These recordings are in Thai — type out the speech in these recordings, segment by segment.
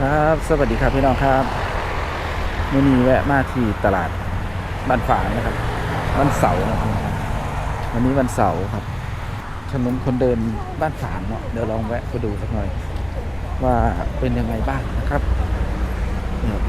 ครับ สวัสดีครับพี่น้องครับมื่อนี้แวะมาที่ตลาดบ้านฝางนะครับ วันเสาร์นะครับ วันนี้วันเสาร์ครับถนนคนเดินบ้านฝางเนาะเดี๋ยวลองแวะไปดูสักหน่อย ว่าเป็นยังไงบ้างนะครับ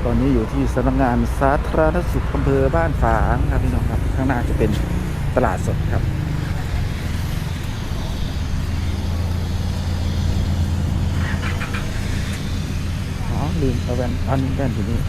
ตอนนี้อยู่ที่สำนักงานสาธารณสุขอำเภอบ้านฝางครับพี่น้องครับ ข้างหน้าจะเป็นตลาดสดครับ อ๋อ ลืมเอาแว่นอันนี้แว่นอยู่นี่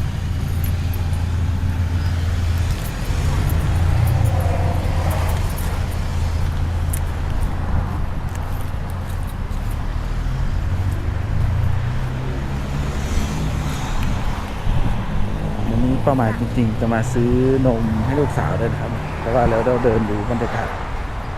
วันนี้เป้าหมายจริงๆ จะมาซื้อนมให้ลูกสาวด้วยนะครับแต่ว่าแล้วเราเดินดูบรรยากาศ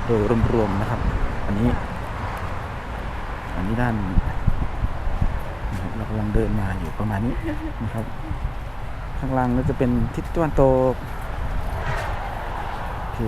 โดยรวมๆนะครับ อันนี้ อันนี้ด้าน นะครับเรากำ ลังเดินมาอยู่ประมาณนี้นะครับ ข้างล่างก็จะเป็นทิศตะวันตกโอเค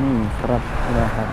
นี่ครับนะครับ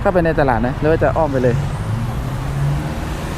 เข้าไปในตลาดนะหรือว่าจะอ้อมไปเลย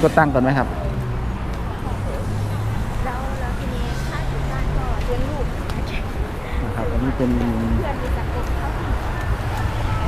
กดตังก่อนไหมครับ แล้วแล้วทีนี้ค่าถึงบ้านก็เลี้ยงลูก นะครับ อันนี้ เป็น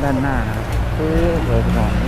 ด้านหน้านะครับคือเปิดหน่อยถ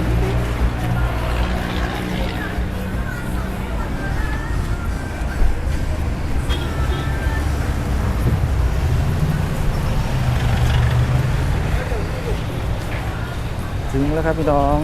ึงแล้วครับพี่น้อง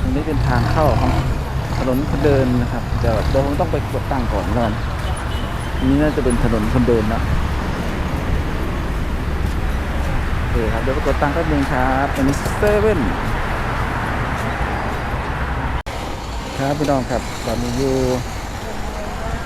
ตรงนี้เป็นทางเข้าของถนนคนเดินนะครับเดี๋ยวเดี๋ยวผมต้องไปกดตั้งก่อนแล้วกันอันนี้น่าจะเป็นถนนคนเดินนะ โอ เคครับเดี๋ยวไปกดตังค์แป๊บนึงครับอันนี้เซเว่นครับพี่น้องครับตอนนี้อยู่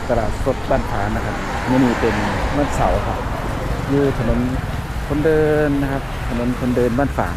ตลาดสดบ้านผานนะครับนี่นี่เป็นวันเสาร์ครับอยู่ถนนคนเดินนะครับ ถนนคนเดินบ้านฝาง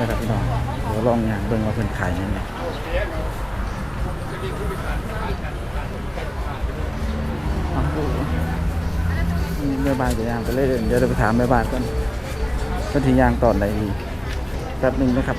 นะครับพี่น้องเดี๋ยวลองอย่างเบิ่งว่าเพิ่นขายยังไงแม่บ้านจะย่างไปเรื่อยเดี๋ยวเราไปถามแม่บ้านก่อน ก็ทียางตอนไหนดีแป๊บหนึ่งนะครับ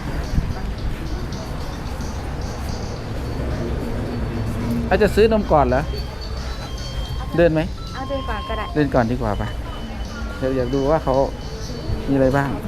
อาจจะซื้อนมก่อนเหรอ เดินไหม เอาเดินก่อนก็ได้ เดินก่อนดีกว่าปะเดี๋ยวอยากดูว่าเขามีอะไรบ้างครับ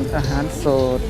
นอาหารสด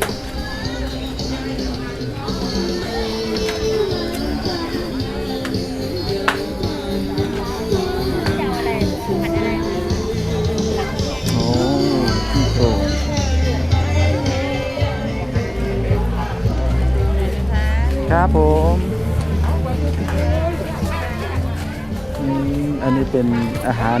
เป็นอาหาร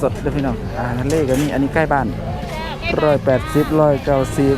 สดเลยพี่น้องอาหารทะเลก็มีอันนี้ใกล้บ้านร้อยแปดสิบร้อยเก้าสิบ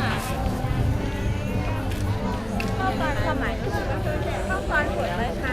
ข้าวซอยความหมายข้าวซอยสวยเลยค่ะ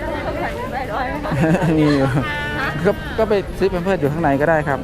แล้วก็ผัดไปร้อยมีอยู่ก็ก็ไปซื้อเป็นเพื่อนอยู่ข้างในก็ได้ครับ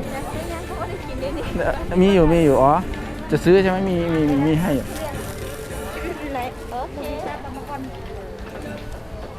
มีอยู่มีอยู่อ๋อ จะซื้อใช่ไหมมีมีมีให้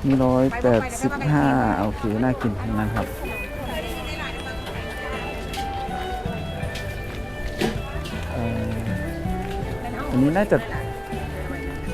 มีร้อยแปดสิบห้าโอเค น่ากินทั้งนะครับ อันนี้น่าจะ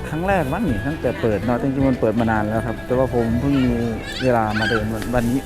ครั้งแรกมั้งนี่ตั้งแต่เปิดเนาะจริงๆมันเปิดมานานแล้วครับ แต่ว่าผมเพิ่งมีเวลามาเดินวันวันนี้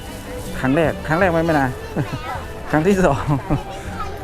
ครั้งแรก ครั้งแรกไหมไม่นานครั้งที่สอง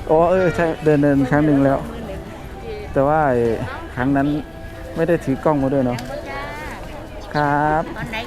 อ๋อเออใช่เดินเดินครั้งหนึ่งแล้ว แต่ว่าครั้งนั้นไม่ได้ถือกล้องมาด้วยเนาะครับตอนไหน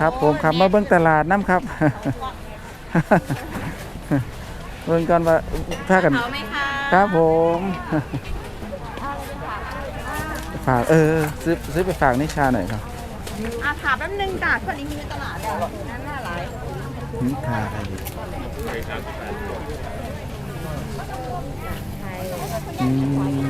ครับผมครับมาเบิ่งตลาดน้ำครับ เบิ่งก่อนว่าถ้ากันเขาไหมคะครับผมฝากเออซื้อซื้อไปฝากนิชาหน่อยครับอะถามแป๊บนึงจ้ะคนนี้มีตลาดแล้วนั่นน่าหลายนิชาอะไรดีอืม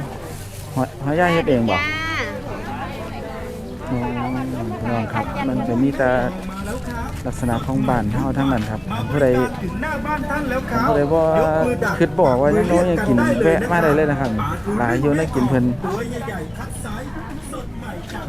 หอยหอยย่างเฮ็ดเองบ่ จ้าอ๋อมันจะมีแต่ลักษณะของบ้านเฮาทั้งนั้นครับผู้ใดถึงหน้าบ้านท่าครับผู้ใดบ่คิดบอกว่ายังน้อยยังกินแวะมาได้เลยนะครับหลายอยู่นะกินเพิ่น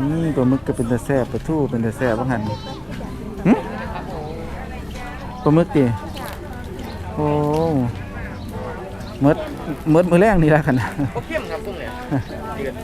นี่ปลาหมึกก็เป็นตาแซ่บปลาทูเป็นตาแซ่บว่างั้นหึปลาหมึกติโอ้มดมดมือแรงนี่ละกันนะก็เข้มครับพวกเนี่ยเดือด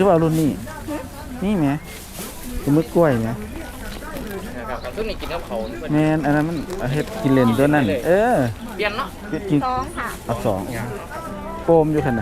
ครับคือว่ารุ่นนี้นี่แหมปลาหมึกกล้วยแหมนะครับครับซึ่งนี่กินกับเขานี่เพิ่นแม่นอันนั้นมันเฮ็ดกินเล่นตัวนั้น เออเปลี่ยนเนาะเฮ็ดกินสองค่ะเอาสองโปมอยู่คั่น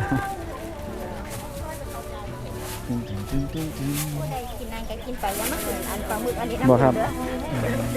น่ะผู้ใดกินนั่นก็กินไปยังไม่ถึงอันปลาหมึกอันนี้บ่ครับ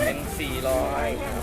เป็นสี่ร้อยครับ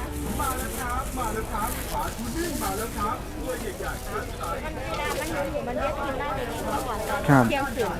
มันเรียกกินได้เลยเมื่อก่อนตอนครับ เที่ยงคืน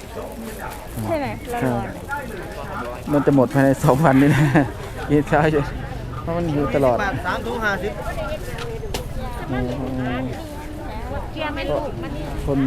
ใช่ไหมครัร้บอนมันจะหมดภายในสองวันนี่นะกินข้าวอยู่เพราะมันอยู่ตลอดบาทสามถุงห้าสิบโอ้โหๆเที่ยงไม่ลูกมันคน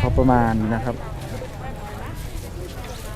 พอประมาณนะครับ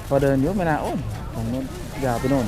พอเดินอยุบไม่นานโอ้นของโน้นยาวไปโน่น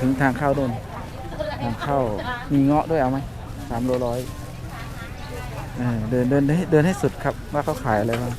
ถึงทางเข้าโน่นทางเข้ามีเงาะด้วยเอาไหมสามโลร้อยเออเดินเดินให้เดินให้สุดครับว่าเขาขายอะไรบ้าง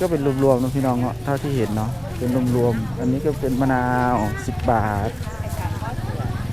ก็เป็นรวมๆนะพี่น้องเนาะเท่าที่เห็นเนาะเป็นรวมๆอันนี้ก็เป็นมะนาวสิบบาท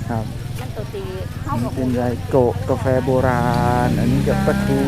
ครับมันตัวตีเข้าอันกันี้บเป็นไรโกะกาแฟโบราณ อันนี้กับปลาทู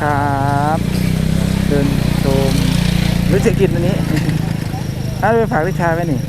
ครับ เดิน รือจะกินอันนี้อ้าวไปฝากพี่ชายไว้นี่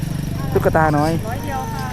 ตุ๊กตาน้อยร้อยเดียวค่ะ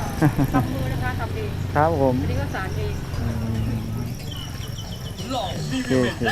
ทำมือนะคะทำเองครับผมอันนี้ก็สารเองอืมโอเคโอเค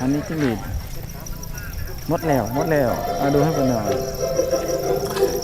อันนี้จิ้งหรีดหมดแล้วหมดแล้วมาดูให้กันหน่อย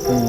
อืม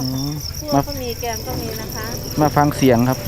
อืมพวมากก็มีแกมก็มีนะคะ มาฟังเสียงครับ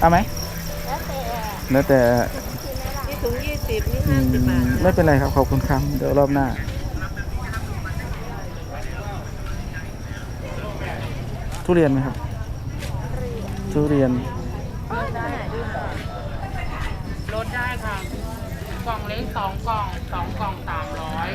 เอาไหม แล้วแต่แล้วแต่นี่ถุงยี่สิบนี่อืห้ามสิบบาทไม่เป็นไรครับขอบคุณครับเดี๋ยวรอบหน้า ทุเรียนไหมครับ ทุเรียนลดได้ค่ะ กล่องเล็กสองกล่องสองกล่องสามร้อย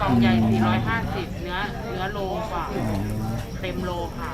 กล่องใหญ่สี่ร้อยห้าสิบเนื้อเนื้อโลกว่าอ๋อเต็มโลค่ะ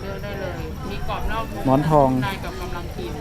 เลือกได้เลย มีกรอบนอกนุ่มหมอนทอง ในกับกำลังกิน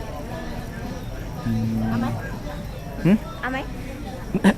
อืมเอาไหมหึเอาไหม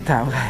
ถามใคร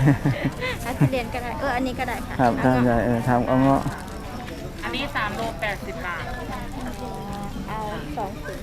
อันทุเรียนก็ได้ เออ อันนี้ก็ได้ค่ะถามแล้วถามก็ยายเออถามเอาเงาะอันนี้สามโลแปดสิบบาทเอาสองถุง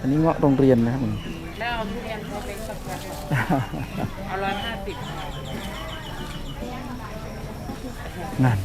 อันนี้เงาะโรงเรียนนะครับผม แล้วเอาทุเรียนโคเล็กสักแพ็คหนึ่งเอาร้อยห้าสิบนั่น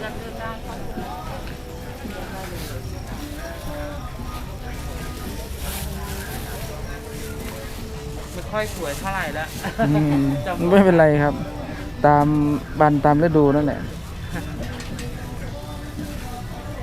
เลือกเลือกได้ค่ะไม่ค่อยสวยเท่าไหร่แล้วอืมจะหมดไม่เป็นไรครับ ตามบันตามฤดูนั่นแหละ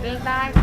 เลือกได้ค่ะ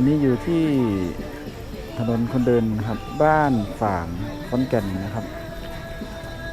อันนี้อยู่ที่ถนนคนเดินนะครับบ้านฝางขอนแก่นนะครับ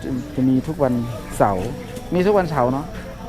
จะจะมีทุกวันเสาร์มีทุกวันเสาร์เนาะ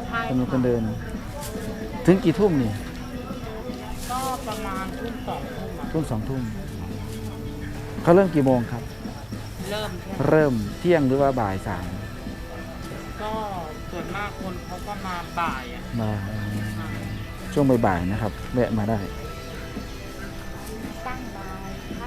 ใช่ถนนคนค่ะเดิน ถึงกี่ทุ่มนี่ก็ประมาณทุ่มสองทุ่มอะทุ่มสองทุ่มเขาเริ่มกี่โมงครับ เริ่มใช่ไหมเริ่มเที่ยงหรือว่าบ่ายสามก็ส่วนมากคนเขาก็มาบ่ายอะมาช่วงบ่ายๆนะครับแวะมาได้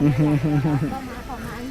ก็มาประมาณ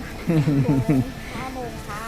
ห้าโมงค่ะ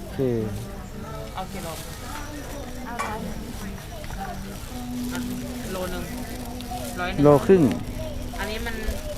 โอเคเอากิโลเอาร้อยโลหนึ่งร้อยโลครึ่ง อันนี้มัน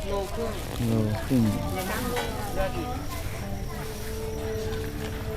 โลครึ่งโลครึ่งเลือกอีก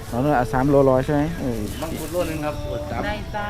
เอาเนื้อสามโลร้อยใช่ไหมเออบางคนรุ่นนึงครับปวดจับได้จ้า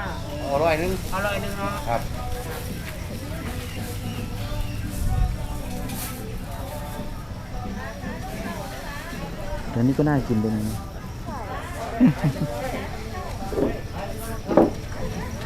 อร่อยนึงเอาร้อยหนึ่งเนาะครับ เดี๋ยวนี้ก็น่ากินเลยนะ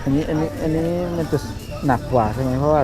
อันนี้อันนี้อันนี้มันจะหนักกว่าใช่ไหมเพราะว่า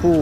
ผู้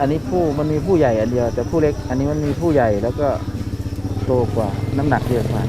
อันนี้ผู้มันมีผู้ใหญ่อันเดียว แต่ผู้เล็กอันนี้มันมีผู้ใหญ่แล้วก็โตกว่าน้ำหนักเยอะกว่า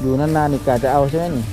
อยู่นานๆนี่กะจะเอาใช่ไหมนี่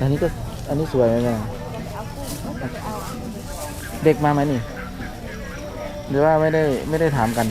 อันนี้ก็อันนี้สวยไหมแม่ เด็กมาไหมนี่ หรือว่าไม่ได้ไม่ได้ถามกัน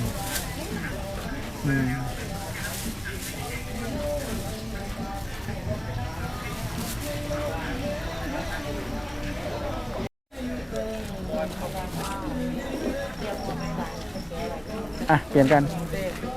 อะ เปลี่ยนกัน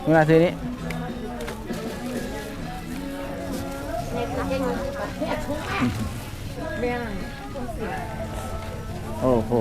เวลาทีนี้ โอ้โห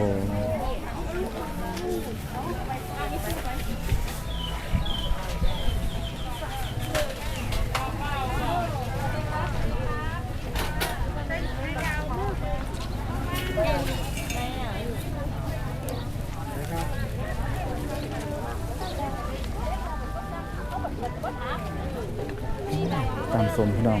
ตามสมพี่น้อง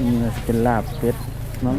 นี่เป็นลาบเป็ดน้อง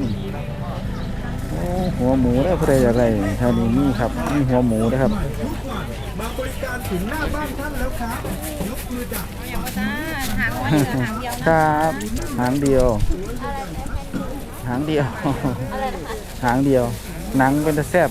โอ้หัวหมูได้เพลยออะไรเท่านี้นี่ครับนี่หัวหมูนะครับ มาบริการถึงหน้าบ้านท่านแล้วครับยกมือดับอย่ามาหางไว้หางเดียวครับหางเดียว หางเดียว หางเดียว หนังเป็นตะแซบ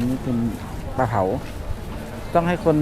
นี่เป็นปลาเผา ต้องให้คน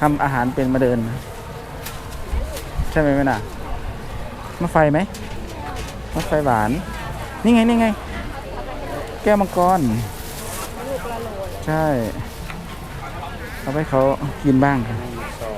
ทำอาหารเป็นมาเดินนะใช่ไหมแม่น่ะมะไฟไหมมะไฟหวาน นี่ไง นี่ไง แก้วมังกร ใช่ เอาไปเขากินบ้างครับ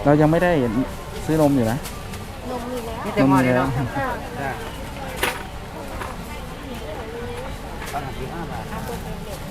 เรายังไม่ได้ซื้อนมอยู่นะนี่แต่หม้อนี่แล้วเนาะจ้าตอนที่ห้าบาท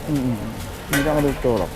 อืมๆไม่ต้องมาดูโตหรอก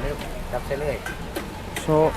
เร็วจับเส้นเลยโชว์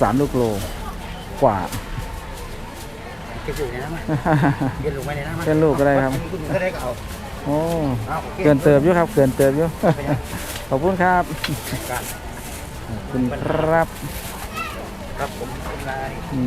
สามลูกโลกว่า เก็บอยู่ในนั้นมั้ยเก็บลงไว้ในนั้นมั้ยเป็นลูกก็ได้ครับ คุณก็ได้ก็เอาโอ้เอาโอคเกินเติบอยู่ครับ เกินเติบอยู่ขอบคุณครับกันขอบคุณครับ ครับผมคุณนาย อื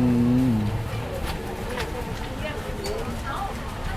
ม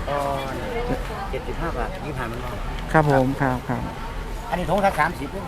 ตอน เจ็ดสิบห้าบาทยี่สิบห้ามันเนาะครับผมครับครับ อันนี้ทงทักสามสิบนี่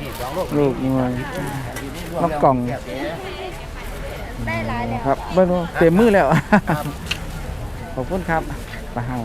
นี่สองลูกลูกมวยรวมนกกล่องแล้วได้หลายแล้วครับเบิ้ลเต็มมือแล้วขอบคุณครับปลาเฮา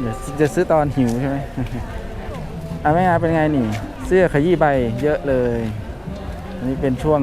เดี๋ยวจะซื้อตอนหิวใช่ไหมอะแม่อาเป็นไงนี่ เสื้อขยี้ใบเยอะเลย อันนี้เป็นช่วง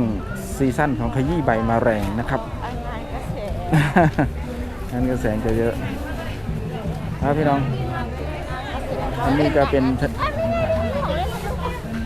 ซีซั่นของขยี้ใบมาแรงนะครับอันงานเกษตรงานกระแสงจะเยอะครับพี่น้อง อันนี้ก็เป็น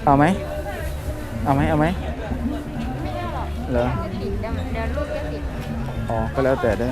เอาไหมเอาไหมเอาไหมเหรอจะติดเดี๋ยวเดี๋ยวลูกจะติดอ๋อ ก็แล้วแต่เด้อ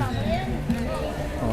อ๋อ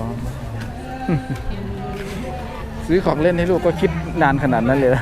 ซื้อของเล่นให้ลูกก็คิดนานขนาดนั้นเลยเหรอ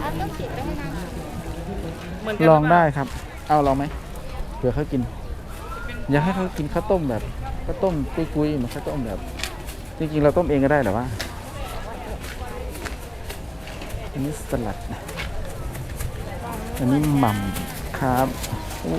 เอาต้องติดไปให้นาน เห มือนกันลองได้ครับ เอาลองไหมเผื่อเขากิน อยากให้เขากินข้าวต้มแบบข้าวต้มกุยๆเหมือนข้าวต้มแบบจริงๆเราต้มเองก็ได้แต่ว่าอันนี้สลัดอันนี้หม่ำครับโอ้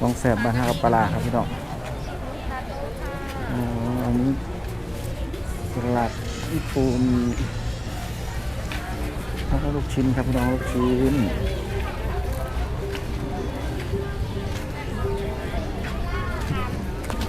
ลองแสบบานฮากับปลาครับพี่น้องอันนี้สลัดญี่ปุ่นแล้วก็ลูกชิ้นครับพี่น้องลูกชิ้น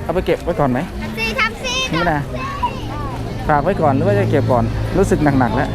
เอาไปเก็บไว้ก่อนไหมสี่ทับสี่นี่นะฝากไว้ก่อนหรือว่าจะเก็บก่อนรู้สึกหนักๆแล้ว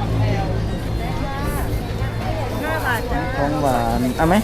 ห้าบาทจ้าของหวานเอาไหม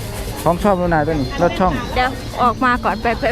เของชอบดูนายตัวนี้รถช่องเดี๋ยวออกมาก่อนไปไป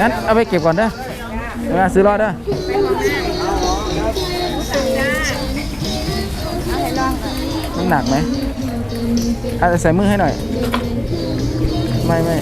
งั้นเอาไปเก็บก่อนเด้อเวลาซื้อรอเด้อเอาให้ลองก่อนมันหนักไหมอาจจะใส่มือให้หน่อย ไม่ไม่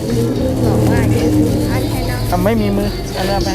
บอกว่าเดี๋ยวอันให้ลองเอาไม่มีมืออันนี้เอาไป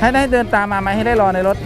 ให้ให้ได้เดินตามมาไหมให้ได้รอในรถ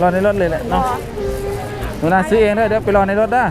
รอในรถเลยแหละเนาะหนูนาซื้อเองด้วยเดี๋ยวไปรอในรถได้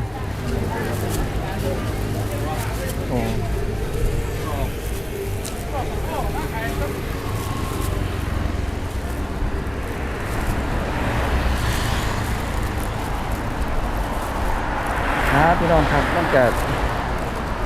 ครับพี่น้องครับมันเกิด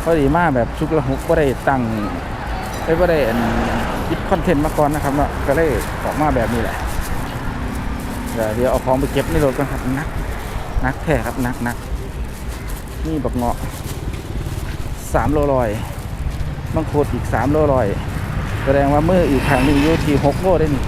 พอดีมากแบบชุกละหุกก็ได้ตั้งไม่ได้อันคิดคอนเทนต์มาก่อนนะครับเนาะก็เลยออกมาแบบนี้แหละเดี๋ยวเอาของไปเก็บในรถก่อนครับนักนักแท้ครับนักนักนี่บักเงาะสามโลลอยมังคุดอีกสามโลลอยแสดงว่ามืออีกแผงหนึ่งอยู่ที่หกโลได้นี่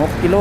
หกกิโล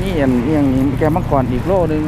นี่อันเอียงนี้แกมังกรอีกโลหนึ่ง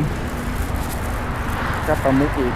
กับปลาหมึกอีก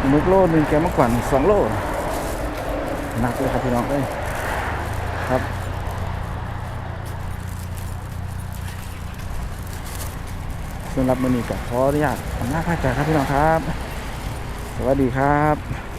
ปลาหมึกโลหนึ่งแกมากกว่าสองโลหนักเลยครับพี่น้องเอ้ยครับสำหรับมือนี้ก็ขออนุญาตอำนาจพาจากครับพี่น้องครับ สวัสดีครับ